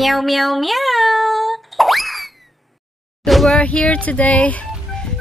Meow, meow, meow. So we're here today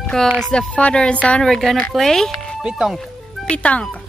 because the father and son were gonna play Pitonka. pitanka.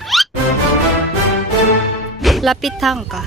La pitanka.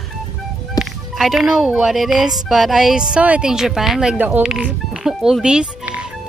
I don't know what it is, but I saw it in Japan, like the oldies, oldies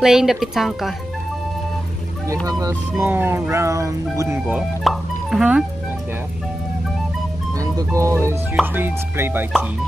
playing the pitanka. You have a small round wooden ball Uh huh. like that. And the goal is usually it's played by team,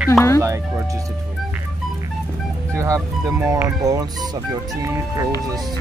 Mm-hmm. Like we're just a two. To have the more balls of your team closest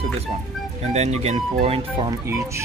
to this one. And then you can point from each.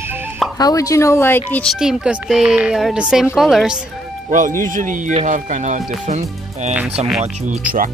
How would you know like each team because they are the same colors? Well, usually you have kind of different and somewhat you track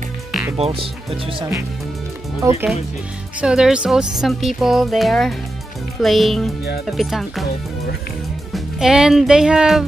the balls that you send. Okay. So there's also some people there playing Yeah, the pitanka. And they have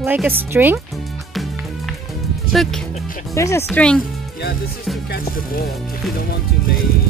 like a string. Look, there's a string. Yeah, this is to catch the ball if you don't want to lay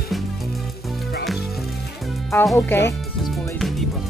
crouch. Oh, okay. This is for lazy people.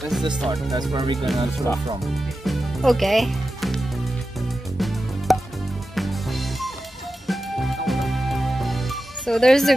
That's the start. That's where we're gonna start from. Okay. So there's a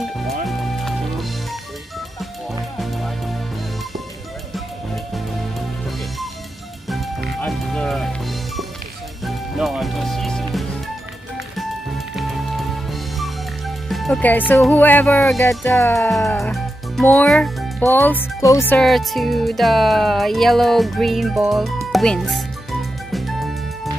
okay. So whoever got uh, more balls closer to the yellow green ball wins.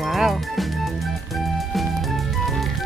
Wow.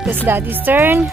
That's Daddy's turn.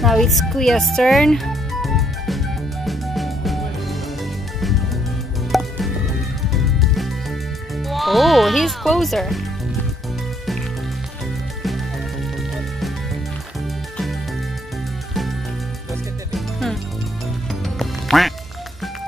Now it's Kuya's turn. Oh, he's closer.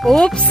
Oops.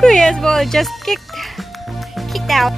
Kuya's ball just kicked kicked out.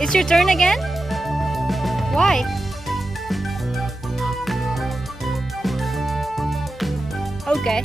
It's your turn again? Why? Okay.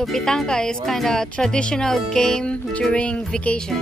So pitangka is kind of traditional game during vacation.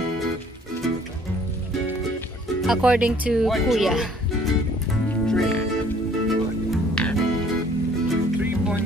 According to One, Kuya. Three. Three point.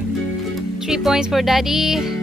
Three points for Daddy.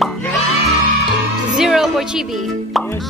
Zero for Chibi. Yes.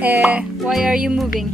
Eh, why are you moving?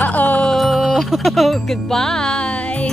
Uh-oh. Goodbye.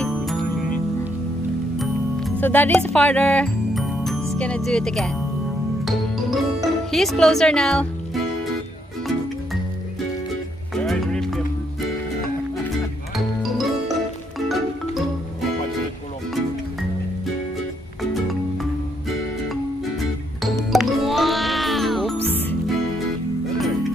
So that is farther. He's gonna do it again. He's closer now.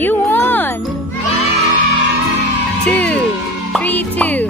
You won! Two, three, two.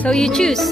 So you choose.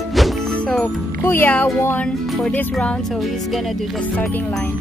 So Kuya won for this round, so he's gonna do the starting line.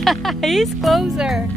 he's closer.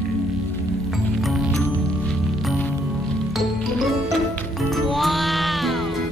Wow.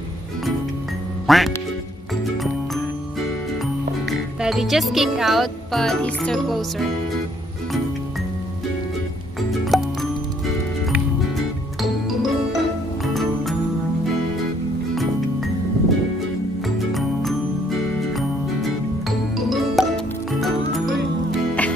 Daddy just kicked out, but he's still closer.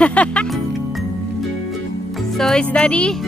so is daddy?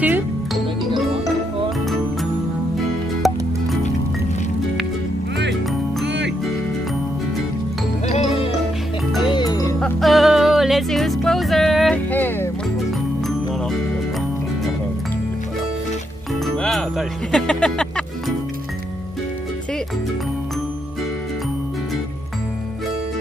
Two? Ready, got one, two, hey, Uh-oh, let's see who's closer. hey. No, no. Ah. Two.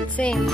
Same.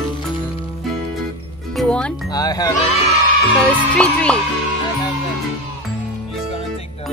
You won? I have it. So it's 3-3. I have it. He's gonna take the.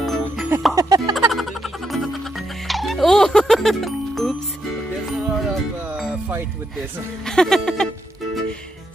Oh! Oops. There's a lot of uh, fight with this.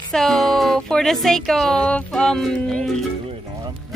So, for the sake of um,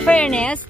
fairness,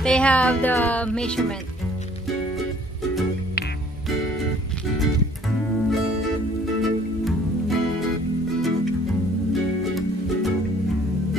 they have the measurement.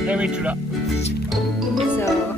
So,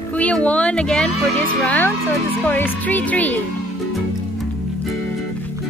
Kuya won again for this round. So, the score is 3-3.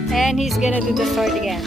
And he's gonna do the start again.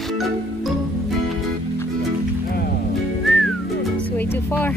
It's way too far.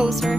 Closer.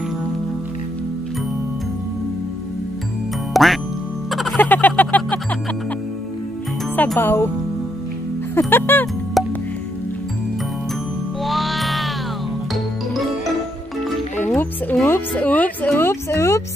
Sabaw. Oops, oops, oops, oops, oops.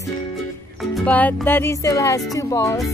But Daddy still has two balls.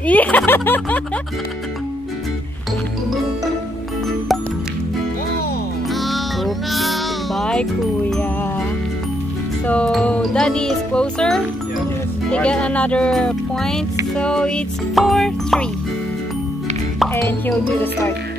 Yeah. Kuya. So, Daddy is closer. Yes. They get another point. So, it's 4-3. And he'll do the start.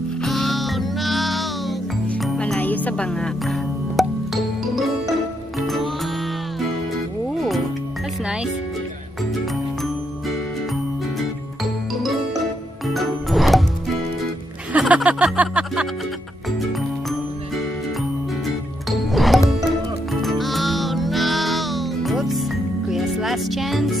Last chance.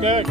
Väg.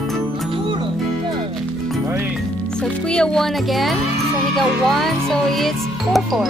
Nej. So Kuya won oh again. So he got one. So it's 4-4.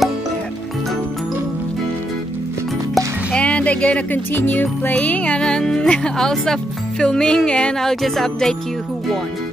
And they're gonna continue playing and then I'll stop filming and I'll just update you who won.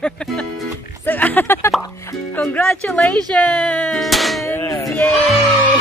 more. so, congratulations! Yeah. Yay!